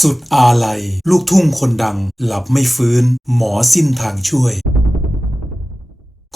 สุดอาลัย ลูกทุ่งคนดัง หลับไม่ฟื้น หมอสิ้นทางช่วย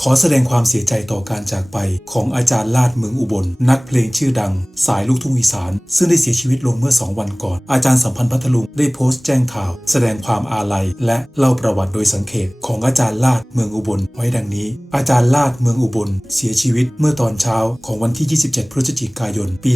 ขอแสดงความเสียใจต่อการจากไปของอาจารย์ลาดเมืองอุบล นักเพลงชื่อดัง สายลูกทุ่งอีสาน ซึ่งได้เสียชีวิตลงเมื่อ 2 วันก่อน อาจารย์สัมพันธ์พัทลุงได้โพสต์แจ้งข่าว แสดงความอาลัย และเล่าประวัติโดยสังเขปของอาจารย์ลาดเมืองอุบลไว้ดังนี้ อาจารย์ลาดเมืองอุบล เสียชีวิตเมื่อตอนเช้าของวันที่ 27 พฤศจิกายน ปี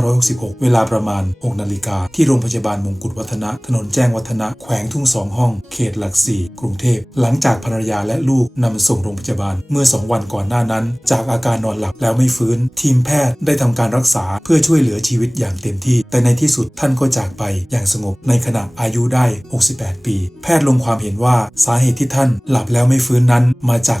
2566 เวลาประมาณ 6 นาฬิกาที่โรงพยาบาลมงกุฎวัฒนะ ถนนแจ้งวัฒนะแขวงทุ่งสองห้อง เขตหลักสี่กรุงเทพ หลังจากภรรยาและลูกนำส่งโรงพยาบาลเมื่อ 2 วันก่อนหน้านั้น จากอาการนอนหลับแล้วไม่ฟื้น ทีมแพทย์ได้ทำการรักษาเพื่อช่วยเหลือชีวิตอย่างเต็มที่ แต่ในที่สุดท่านก็จากไปอย่างสงบในขณะอายุได้ 68 ปี แพทย์ลงความเห็นว่าสาเหตุที่ท่านหลับแล้วไม่ฟื้นนั้น มาจาก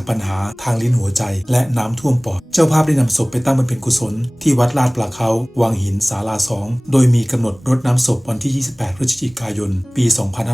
ปัญหาทางลิ้นหัวใจ และน้ำท่วมปอด เจ้าภาพได้นำศพไปตั้งบำเพ็ญกุศล ที่วัดลาดปลาเขาวังหินศาลาสองโดยมีกำหนดรดน้ำศพวันที่ 28 พฤศจิกายน ปี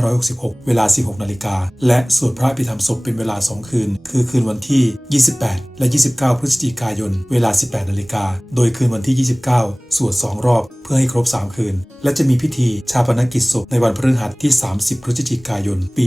2566 เวลา 16 นาฬิกา และสวดพระอภิธรรมศพเป็นเวลา 2 คืน คือคืนวันที่28 และ 29 พฤศจิกายน เวลา 18 นาฬิกา โดยคืนวันที่ 29 สวด 2 รอบ เพื่อให้ครบ 3 คืน และจะมีพิธีชาปนกิจศพในวันพฤหัสที่ 30 พฤศจิกายน ปี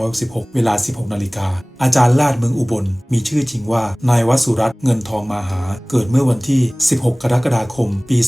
2566 เวลา 16 นาฬิกา อาจารย์ลาดเมืองอุบล มีชื่อจริงว่า นายวสุรัตน์เงินทองมาหา เกิดเมื่อวันที่ 16 กรกฎาคม ปี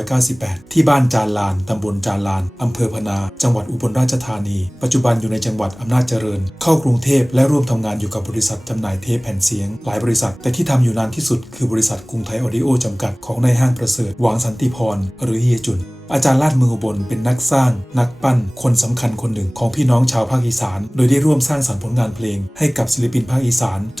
2498 ที่บ้านจานลาน ตำบลจานลาน อำเภอพนา จังหวัดอุบลราชธานี ปัจจุบันอยู่ในจังหวัดอำนาจเจริญ เข้ากรุงเทพและร่วมทำงานอยู่กับบริษัทจำหน่ายเทปแผ่นเสียงหลายบริษัท แต่ที่ทำอยู่นานที่สุดคือบริษัทกรุงไทยออดิโอจำกัดของนายห้างประเสริฐหวังสันติพรหรือเฮียจุนอาจารย์ลาดเมืองอุบลเป็นนักสร้าง นักปั้น คนสำคัญคนหนึ่งของพี่น้องชาวภาคอีสาน โดยได้ร่วมสร้างสรรค์ผลงานเพลง ให้กับศิลปินภาคอีสาน จ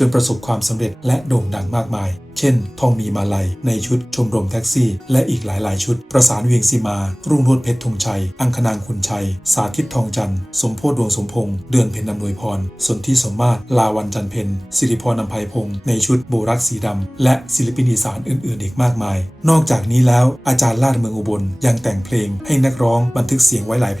นประสบความสำเร็จและโด่งดังมากมาย เช่น ทองมีมาลัย ในชุดชมรมแท็กซี่ และอีกหลายๆ ชุด ประสานเวียงซีมา รุ่งโรจเพชรธงชัย อังคณางคุณชัย สาธิตทองจันทร์ สมโพธดวงสมพงษ์ เดือนเพ็ญนำนวยพร สนธิสมมาตร ลาวันจันเพนสิริพรนำไพพงษ์ในชุดโบรักสีดำ และศิลปินอีสานอื่น ๆ อีกมากมาย นอกจากนี้แล้วอาจารย์ลาดเมืองอุบลยังแต่งเพลงให้นักร้องบันทึกเสียงไว้หลายเพ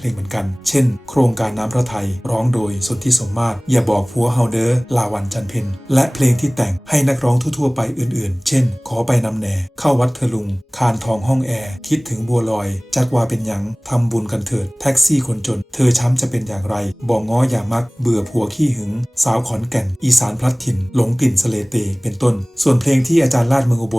ลงเหมือนกัน เช่น โครงการน้ำพระไทยร้องโดยสนธิสมมาตร อย่าบอกผัวเฮาเดอลาวันจันเพนและเพลงที่แต่งให้นักร้องทั่ว ๆ ไปอื่นๆเช่น ขอไปนำแหน่เข้าวัดเธอลุง คานทองห้องแอร์ คิดถึงบัวลอย จักว่าเป็นหยังทำบุญกันเถิด แท็กซี่คนจน เธอช้ำจะเป็นอย่างไรบอกง้ออย่ามัก เบื่อผัวขี้หึง สาวขอนแก่น อีสานพลัดถิ่น หลงกลิ่นสเลเต เป็นต้น ส่วนเพลงที่อาจารย์ลาดเมืองอุบ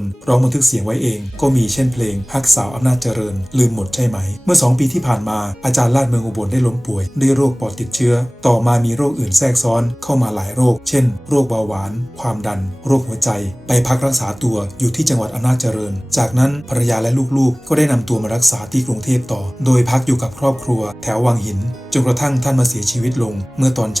ลร้องบันทึกเสียงไว้เอง ก็มีเช่นเพลงฮักสาวอำนาจเจริญ ลืมหมดใช่ไหม เมื่อ 2 ปีที่ผ่านมาอาจารย์ลาดเมืองอุบลได้ล้มป่วยด้วยโรคปอดติดเชื้อ ต่อมามีโรคอื่นแทรกซ้อนเข้ามาหลายโรค เช่น โรคเบาหวาน ความดัน โรคหัวใจ ไปพักรักษาตัวอยู่ที่จังหวัดอำนาจเจริญ จากนั้นภรรยาและลูกๆ ก็ได้นำตัวมารักษาที่กรุงเทพต่อ โดยพักอยู่กับครอบครัว แถววังหิน จนกระทั่งท่านมาเสียชีวิตลง เมื่อตอนเ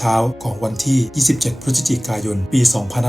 ช้าของวันที่ 27 พฤศจิกายน ปี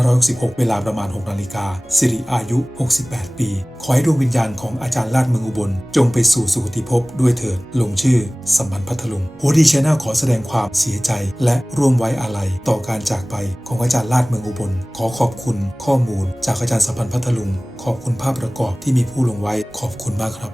2566 เวลาประมาณ 6 นาฬิกาสิริอายุ 68 ปี ขอให้ดวงวิญญาณของอาจารย์ลาดเมืองอุบล จงไปสู่สุคติภพด้วยเถิด ลงชื่อสัมพันธ์พัทลุงหัวดีชแนลขอแสดงความเสียใจและร่วมไว้อาลัยต่อการจากไปของอาจารย์ลาดเมืองอุบล ขอขอบคุณข้อมูลจากอาจารย์สัมพันธ์พัทลุง ขอบคุณภาพประกอบที่มีผู้ลงไว้ขอบคุณมากครับ